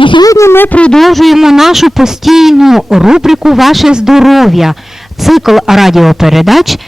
І сьогодні ми продовжуємо нашу постійну рубрику Ваше здоров'я, цикл радіопередач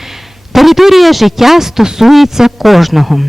Територія життя стосується кожного.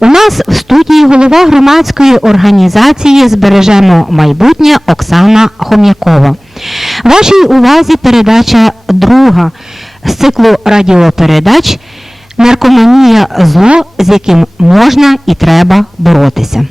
У нас в студії голова громадської організації Збережемо майбутнє Оксана Хом'якова. Вашій увазі передача друга з циклу радіопередач Наркоманія зло, з яким можна і треба боротися.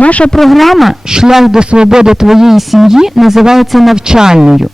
Наша програма Шлях до свободи твоєї сім'ї називається навчальною,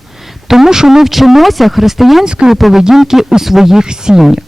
тому що ми вчимося християнської поведінки у своїх сім'ях.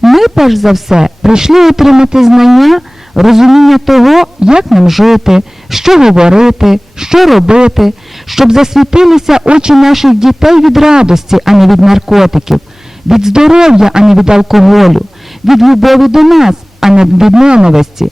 Ми, перш за все, прийшли отримати знання, розуміння того, як нам жити, що говорити, що робити, щоб засвітилися очі наших дітей від радості, а не від наркотиків, від здоров'я, а не від алкоголю, від любові до нас, а не від ненависті.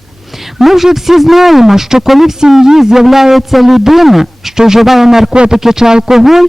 Ми вже всі знаємо, що коли в сім'ї з'являється людина, що вживає наркотики чи алкоголь,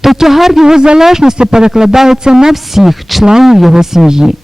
то тягар його залежності перекладається на всіх членів його сім'ї.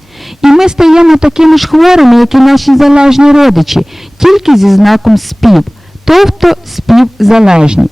І ми стаємо такими ж хворими, як і наші залежні родичі, тільки зі знаком спів, тобто співзалежні.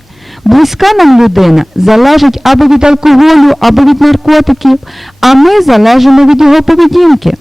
Близька нам людина залежить або від алкоголю, або від наркотиків, а ми залежимо від його поведінки.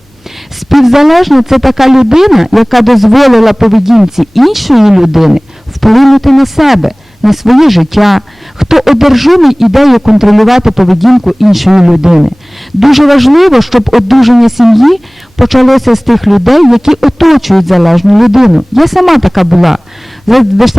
Співзалежна це така людина, яка дозволила поведінці іншої людини вплинути на себе, на своє життя, хто одержимий ідеєю контролювати поведінку іншої людини. Дуже важливо, щоб одужання сім'ї почалося з тих людей, які оточують залежну людину. Я сама така була.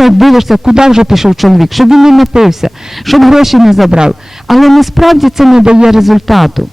Дивишся, куди вже пішов чоловік, щоб він не напився, щоб гроші не забрав. Але насправді це не дає результату.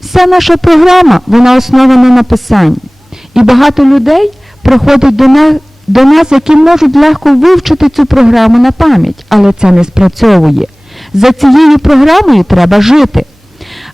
Вся наша програма, вона основана на писанні. І багато людей приходять до нас, до нас, які можуть легко вивчити цю програму на пам'ять, але це не спрацьовує. За цією програмою треба жити.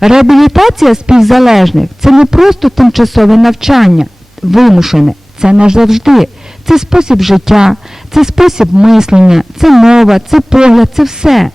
Реабілітація співзалежних це не просто тимчасове навчання, вимушене, це назавжди. Це спосіб життя, це спосіб мислення, це мова, це погляд, це все.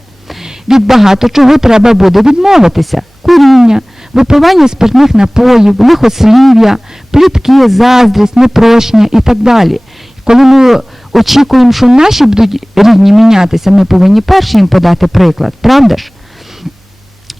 Від багато чого треба буде відмовитися. Куріння, випивання спиртних напоїв, лихослів'я, плітки, заздрість, непрощення і так далі. Коли ми очікуємо, що наші будуть рідні мінятися, ми повинні перші їм подати приклад, правда ж?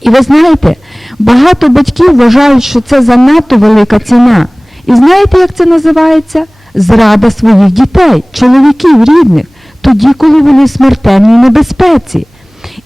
І ви знаєте, багато батьків вважають, що це занадто велика ціна. І знаєте, як це називається? Зрада своїх дітей, чоловіків рідних, тоді, коли вони в смертельній небезпеці.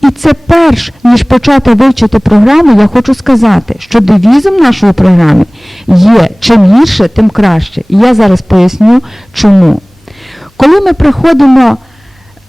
І це перш, ніж почати вивчити програму, я хочу сказати, що девізом нашої програми є чим гірше, тим краще. І я зараз поясню, чому. Коли ми приходимо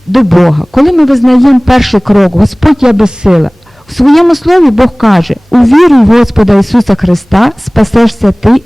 до Бога, коли ми визнаємо перший крок, Господь я безсила, у своєму слові Бог каже, увіруй в Господа Ісуса Христа, спасешся ти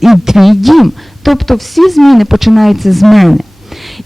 і твій дім. Тобто всі зміни починаються з мене.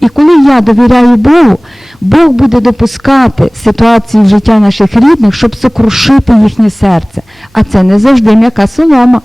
І коли я довіряю Богу, Бог буде допускати ситуації в життя наших рідних, щоб сокрушити їхнє серце. А це не завжди м'яка солома.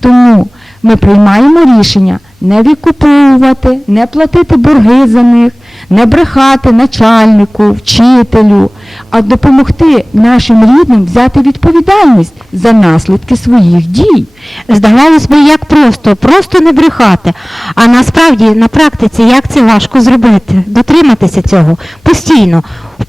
Тому ми приймаємо рішення не відкуповувати, не платити борги за них, не брехати начальнику, вчителю, а допомогти нашим рідним взяти відповідальність за наслідки своїх дій. Здавалось би, як просто, просто не брехати. А насправді на практиці як це важко зробити, дотриматися цього постійно, в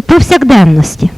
повсякденності.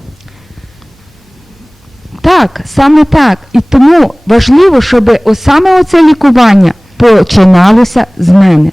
Так, саме так. І тому важливо, щоб саме оце лікування починалося з мене.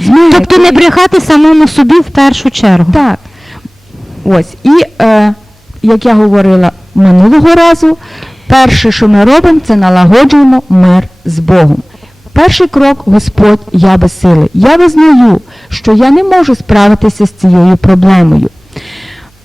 З мене. Тобто не брехати самому собі в першу чергу. Так. Ось. І е, як я говорила минулого разу, перше, що ми робимо, це налагоджуємо мир з Богом. Перший крок Господь, я без сили. Я визнаю, що я не можу справитися з цією проблемою.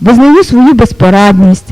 Визнаю свою безпорадність,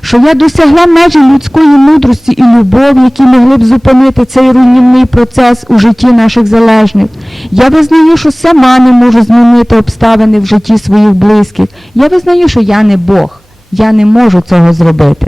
що я досягла межі людської мудрості і любові, які могли б зупинити цей руйнівний процес у житті наших залежних. Я визнаю, що сама не можу змінити обставини в житті своїх близьких. Я визнаю, що я не Бог. Я не можу цього зробити.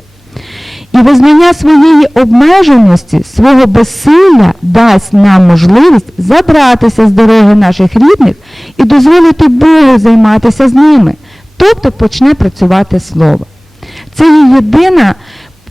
І визнання своєї обмеженості, свого безсилля дасть нам можливість забратися з дороги наших рідних і дозволити Богу займатися з ними, тобто почне працювати слово. Це є єдина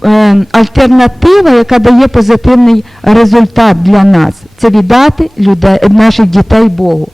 е, альтернатива, яка дає позитивний результат для нас. Це віддати людей, наших дітей Богу.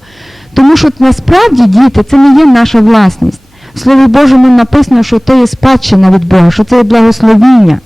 Тому що насправді діти це не є наша власність. В Слові Божому написано, що то є спадщина від Бога, що це є благословіння,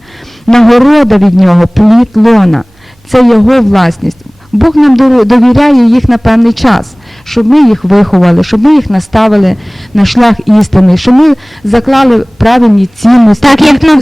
нагорода від нього, плід лона. Це його власність. Бог нам довіряє їх на певний час, щоб ми їх виховали, щоб ми їх наставили на шлях істини, щоб ми заклали правильні цінності, Так як, нам,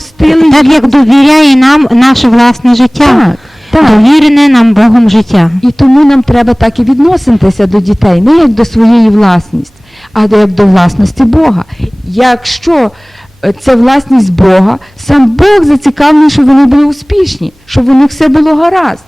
так як довіряє нам наше власне життя, Так, так. довірене нам Богом життя. І тому нам треба так і відноситися до дітей, не як до своєї власності, а як до власності Бога. Якщо е, це власність Бога, сам Бог зацікавлений, щоб вони були успішні, щоб у них все було гаразд.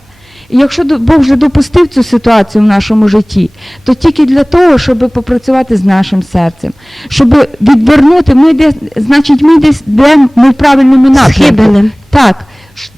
І якщо Бог вже допустив цю ситуацію в нашому житті, то тільки для того, щоб попрацювати з нашим серцем, щоб відвернути, ми де, значить, ми десь йдемо ми в правильному напрямку. Схибили. Так,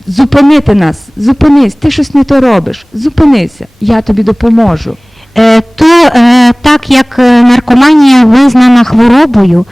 зупинити нас, зупинись, ти щось не то робиш, зупинися, я тобі допоможу. Е, то е, так як е, наркоманія визнана хворобою,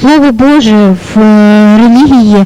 Слово Боже в релігії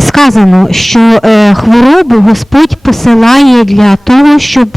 сказано, що хворобу Господь посилає для того, щоб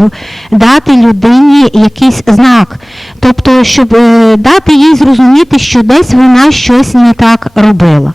дати людині якийсь знак, тобто, щоб дати їй зрозуміти, що десь вона щось не так робила.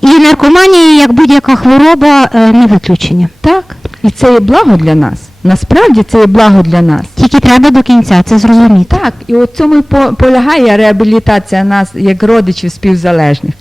І наркоманія, як будь-яка хвороба, не виключення. Так, і це є благо для нас. Насправді це є благо для нас. Тільки треба до кінця це зрозуміти. Так, і от цьому і полягає реабілітація нас як родичів співзалежних.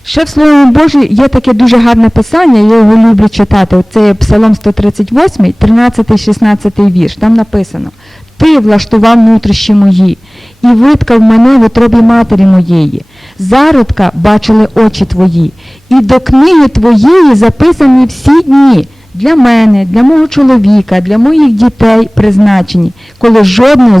Ще в Слові Божі є таке дуже гарне писання, я його люблю читати. Це є Псалом 138, 13-16 вірш. Там написано: Ти влаштував нутрищі мої, і виткав мене в утробі матері моєї. Зародка бачили очі твої, і до книги твоєї записані всі дні для мене, для мого чоловіка, для моїх дітей призначені, коли жодного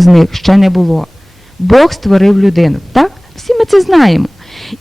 з них ще не було. Бог створив людину. Так? Всі ми це знаємо.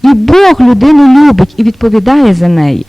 І Бог людину любить і відповідає за неї.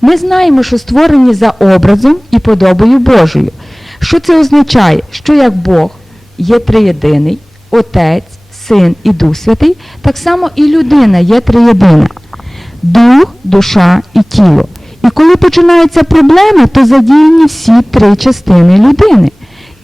Ми знаємо, що створені за образом і подобою Божою. Що це означає? Що як Бог є триєдиний, Отець, Син і Дух Святий, так само і людина є триєдина. Дух, душа і тіло. І коли починаються проблеми, то задіяні всі три частини людини.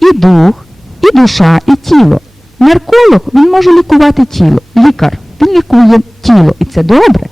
І дух, і душа, і тіло. Нарколог він може лікувати тіло. Лікар він лікує тіло, і це добре.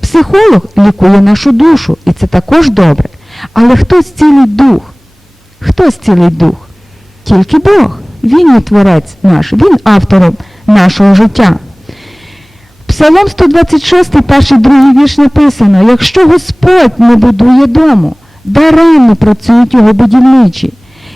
Психолог лікує нашу душу, і це також добре. Але хто зцілить дух? Хто зцілить дух? Тільки Бог. Він є творець наш, він автором нашого життя. Псалом 126, перший другий вірш написано, якщо Господь не будує дому, даремно працюють його будівничі.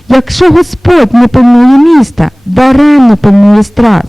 Якщо Господь не пильнує міста, даремно пильнує страж.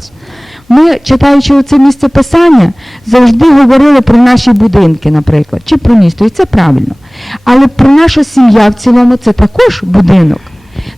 Ми, читаючи оце місце писання, завжди говорили про наші будинки, наприклад, чи про місто, і це правильно. Але про нашу сім'я в цілому це також будинок.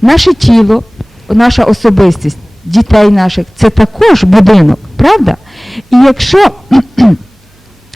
Наше тіло, наша особистість, дітей наших це також будинок, правда? І якщо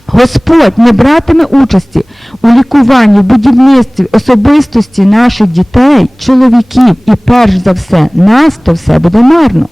Господь не братиме участі у лікуванні, будівництві особистості наших дітей, чоловіків і перш за все нас, то все буде марно.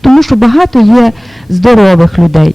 Тому що багато є здорових людей,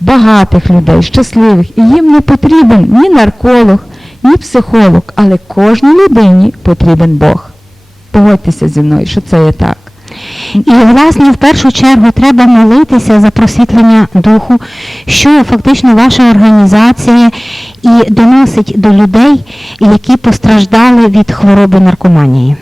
багатих людей, щасливих, і їм не потрібен ні нарколог, ні психолог, але кожній людині потрібен Бог. Погодьтеся зі мною, що це є так. І, власне, в першу чергу треба молитися за просвітлення духу, що фактично ваша організація і доносить до людей, які постраждали від хвороби наркоманії.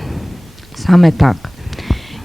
Саме так.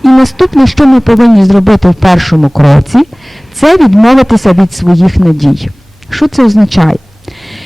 І наступне, що ми повинні зробити в першому кроці, це відмовитися від своїх надій. Що це означає?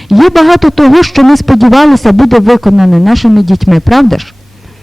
Є багато того, що ми сподівалися буде виконане нашими дітьми, правда ж?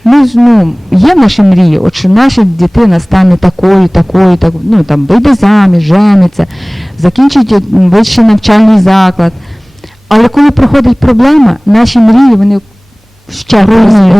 Ми ж, ну, є в нашій мрії, от що наша дитина стане такою, такою, такою, ну там вийде заміж, жениться, закінчить вищий навчальний заклад. Але коли проходить проблема, наші мрії вони ще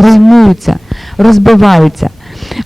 руйнуються, розбиваються.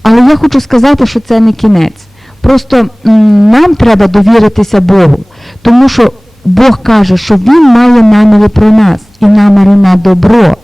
Але я хочу сказати, що це не кінець. Просто нам треба довіритися Богу, тому що Бог каже, що Він має наміри про нас і наміри на добро.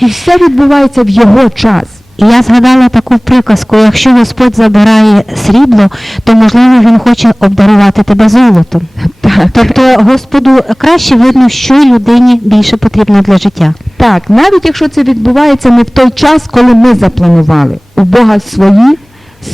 І все відбувається в його час. І я згадала таку приказку, якщо Господь забирає срібло, то можливо Він хоче обдарувати тебе золотом. Так. Тобто Господу краще видно, що людині більше потрібно для життя. Так, навіть якщо це відбувається не в той час, коли ми запланували. У Бога свої,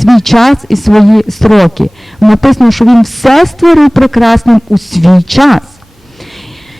свій час і свої строки. Написано, що Він все створив прекрасним у свій час.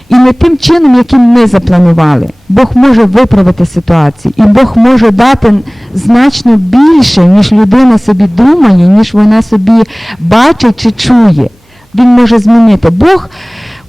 І не тим чином, яким ми запланували. Бог може виправити ситуацію, і Бог може дати значно більше, ніж людина собі думає, ніж вона собі бачить чи чує. Він може змінити. Бог,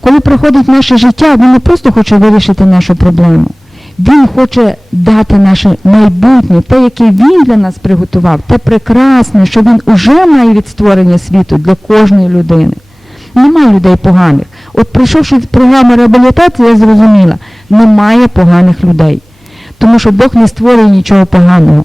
коли приходить в наше життя, він не просто хоче вирішити нашу проблему. Він хоче дати наше майбутнє, те, яке він для нас приготував, те прекрасне, що він уже має від створення світу для кожної людини. Немає людей поганих. От прийшовши в програму реабілітації, я зрозуміла, немає поганих людей. Тому що Бог не створює нічого поганого.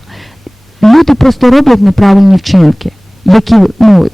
Люди просто роблять неправильні вчинки, які ну,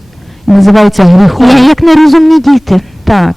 називаються гріхом. Як нерозумні діти. Так.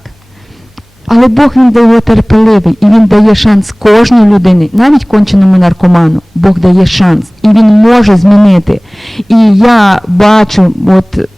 Але Бог він дає терпеливий і він дає шанс кожній людині, навіть конченому наркоману. Бог дає шанс. І він може змінити. І я бачу, от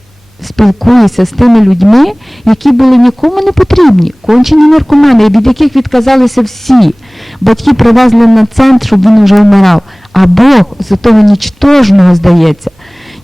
спілкуюся з тими людьми, які були нікому не потрібні, кончені наркомани, від яких відказалися всі. Батьки привезли на центр, щоб він вже вмирав. А Бог з того нічтожного здається.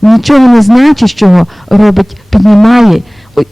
Нічого не значить, що робить, піднімає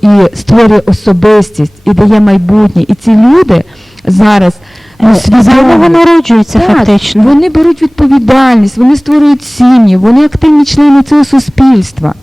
і створює особистість, і дає майбутнє. І ці люди зараз ну, Заново свідомо народжуються так, фактично. Вони беруть відповідальність, вони створюють сім'ї, вони активні члени цього суспільства.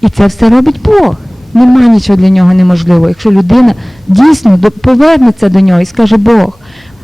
І це все робить Бог. Нема нічого для нього неможливого. Якщо людина дійсно повернеться до нього і скаже Бог,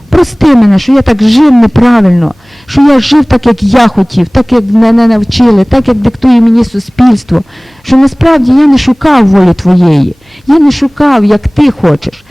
прости мене, що я так жив неправильно, що я жив так, як я хотів, так, як мене навчили, так, як диктує мені суспільство, що насправді я не шукав волі твоєї, я не шукав, як ти хочеш.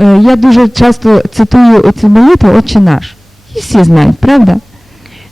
Е, Я дуже часто цитую оцю молитву Отче наш. І всі знають, правда?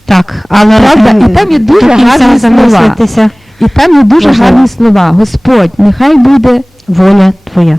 Так, але Правда? І там є дуже гарні слова. І там є дуже Можливо. гарні слова. Господь, нехай буде Воля твоя.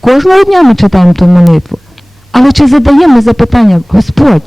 Кожного дня ми читаємо ту молитву. Але чи задаємо запитання, Господь,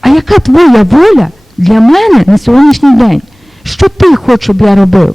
а яка твоя воля для мене на сьогоднішній день? Що ти хочеш, щоб я робив?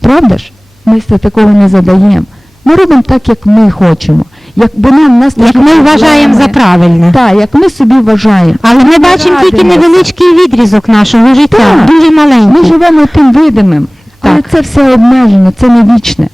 Правда ж? Ми все такого не задаємо. Ми робимо так, як ми хочемо. Як, бо нам, нас Як ми вважаємо за правильне. Так, як ми собі вважаємо. Але ми бачимо тільки невеличкий відрізок нашого життя, Так. дуже Ми живемо тим видимим, але це все обмежено, це не вічне.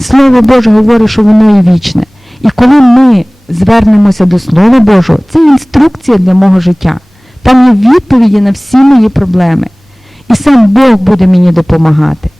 Слово Боже говорить, що воно є вічне. І коли ми звернемося до Слова Божого, це інструкція для мого життя. Там є відповіді на всі мої проблеми. І сам Бог буде мені допомагати.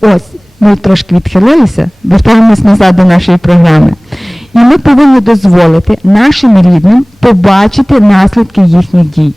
Ось, ми трошки відхилилися, вертаємось назад до нашої програми. І ми повинні дозволити нашим рідним побачити наслідки їхніх дій.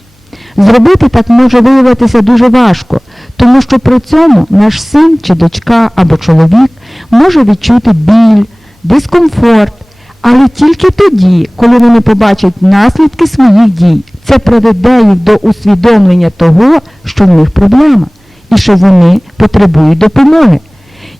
Зробити так може виявитися дуже важко, тому що при цьому наш син чи дочка або чоловік може відчути біль, дискомфорт, але тільки тоді, коли вони побачать наслідки своїх дій, це приведе їх до усвідомлення того, що в них проблема і що вони потребують допомоги.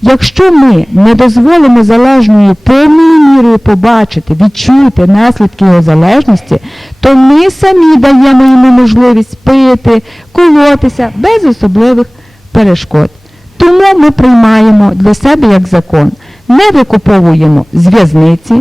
Якщо ми не дозволимо залежною повною мірою побачити, відчути наслідки його залежності, то ми самі даємо йому можливість пити, колотися без особливих перешкод. Тому ми приймаємо для себе як закон, не викуповуємо з в'язниці,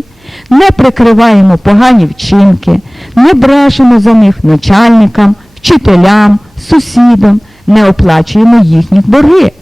не прикриваємо погані вчинки, не брешемо за них начальникам, вчителям, сусідам, не оплачуємо їхніх борги.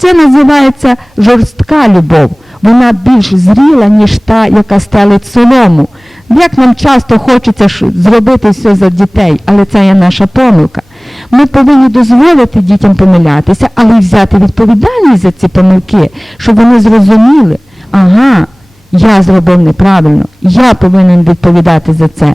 Це називається жорстка любов. Вона більш зріла, ніж та, яка стелить солому. Як нам часто хочеться зробити все за дітей, але це є наша помилка. Ми повинні дозволити дітям помилятися, але й взяти відповідальність за ці помилки, щоб вони зрозуміли, ага, я зробив неправильно, я повинен відповідати за це.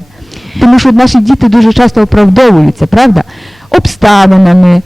Тому що наші діти дуже часто оправдовуються, правда? Обставинами,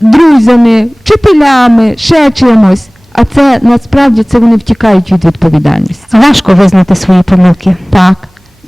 друзями, вчителями, ще чимось. А це насправді це вони втікають від відповідальності. Важко визнати свої помилки. Так,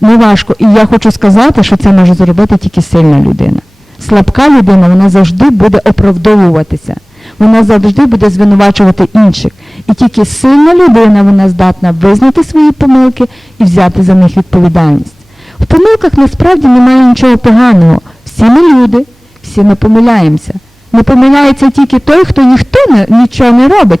не важко. І я хочу сказати, що це може зробити тільки сильна людина. Слабка людина, вона завжди буде оправдовуватися. Вона завжди буде звинувачувати інших. І тільки сильна людина вона здатна визнати свої помилки і взяти за них відповідальність. В помилках насправді немає нічого поганого. Всі ми люди, всі ми помиляємося. Не помиляється тільки той, хто ніхто не, нічого не робить,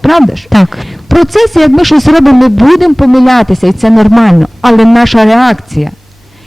правда ж? Так. В процесі, як ми щось робимо, ми будемо помилятися, і це нормально. Але наша реакція,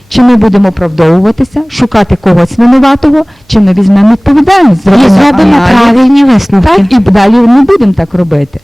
чи ми будемо оправдовуватися, шукати когось винуватого, чи ми візьмемо відповідальність, І зробимо правильні висновки. так, і далі не будемо так робити.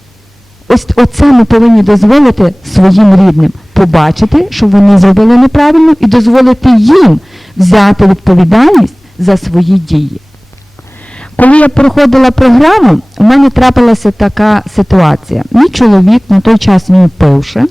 Ось оце ми повинні дозволити своїм рідним побачити, що вони зробили неправильно, і дозволити їм взяти відповідальність за свої дії. Коли я проходила програму, у мене трапилася така ситуація. Мій чоловік на той час він пивше,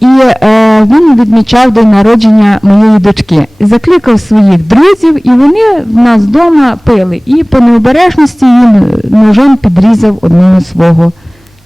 і е, він відмічав день народження моєї дочки. Закликав своїх друзів, і вони в нас вдома пили. І по необережності він ножем підрізав одного свого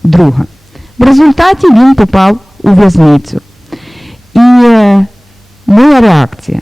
друга. В результаті він попав у в'язницю. І е, моя реакція.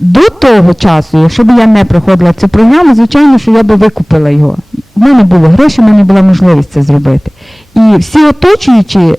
До того часу, якщо б я не проходила цю програму, звичайно, що я би викупила його. У мене були гроші, в мене була можливість це зробити. І всі оточуючі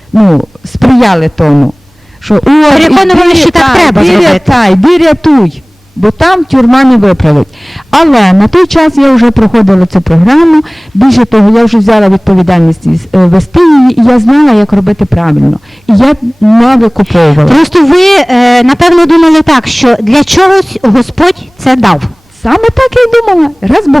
ну, сприяли тому, що о, Переконували, що так треба зробити. Та, іди рятуй, бо там тюрма не виправить. Але на той час я вже проходила цю програму, більше того, я вже взяла відповідальність е, вести її, і я знала, як робити правильно. І я не викуповувала. Просто ви, е, напевно, думали так, що для чогось Господь це дав. Саме так я й думала. Раз Бог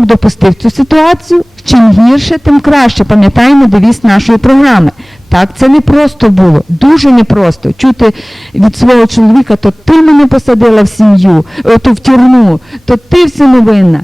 допустив цю ситуацію, чим гірше, тим краще. Пам'ятаємо девіз нашої програми. Так, це не просто було, дуже непросто. Чути від свого чоловіка, то ти мене посадила в сім'ю, е, то в тюрму, то ти всьому винна.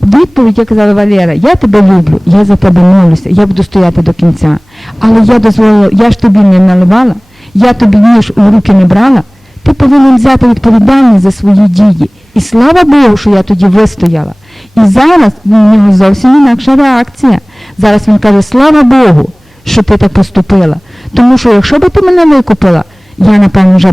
Відповідь я казала, Валера, я тебе люблю, я за тебе молюся, я буду стояти до кінця. Але я дозволила, я ж тобі не наливала, я тобі ніж у руки не брала. Ти повинен взяти відповідальність за свої дії. І слава Богу, що я тоді вистояла. І зараз в нього зовсім інакша реакція. Зараз він каже, слава Богу, що ти так поступила. Тому що якщо би ти мене викупила, я, напевно, вже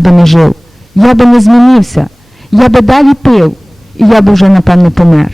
би не жив. Я би не змінився. Я би далі пив, і я би вже, напевно, помер.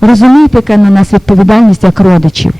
Розумієте, яка на нас відповідальність як родичів?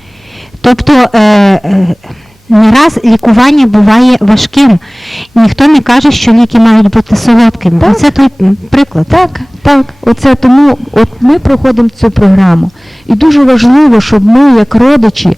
Тобто е, е, не раз лікування буває важким. Ніхто не каже, що ліки мають бути солодкими. Так. Оце той приклад. Так, так, оце тому от ми проходимо цю програму. І дуже важливо, щоб ми, як родичі,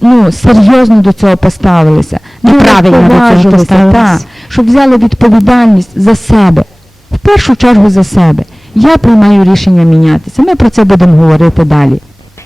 ну, серйозно до цього поставилися. неправильно не правильно до цього поставилися, щоб взяли відповідальність за себе. В першу чергу за себе. Я приймаю рішення мінятися. Ми про це будемо говорити далі.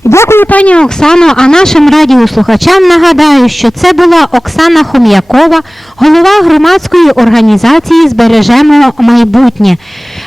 Дякую, пані Оксано. А нашим радіослухачам нагадаю, що це була Оксана Хом'якова, голова громадської організації Збережемо майбутнє.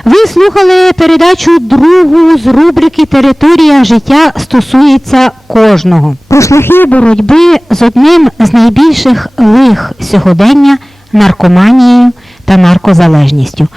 Ви слухали передачу другу з рубрики Територія життя стосується кожного. Про шляхи боротьби з одним з найбільших лих сьогодення наркоманією та наркозалежністю.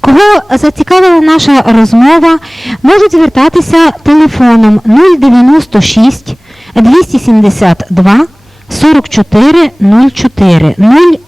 Кого зацікавила наша розмова, можуть звертатися телефоном 096 272 44 04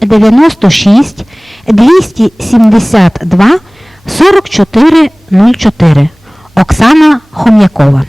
096 272 44 04 Оксана Хом'якова.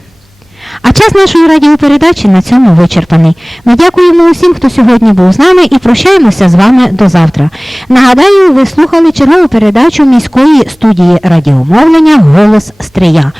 А час нашої радіопередачі на цьому вичерпаний. Ми дякуємо усім, хто сьогодні був з нами і прощаємося з вами до завтра. Нагадаю, ви слухали чергову передачу міської студії радіомовлення Голос Стрия.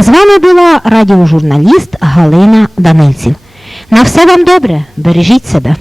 З вами була радіожурналіст Галина Данильців. На все вам добре, бережіть себе.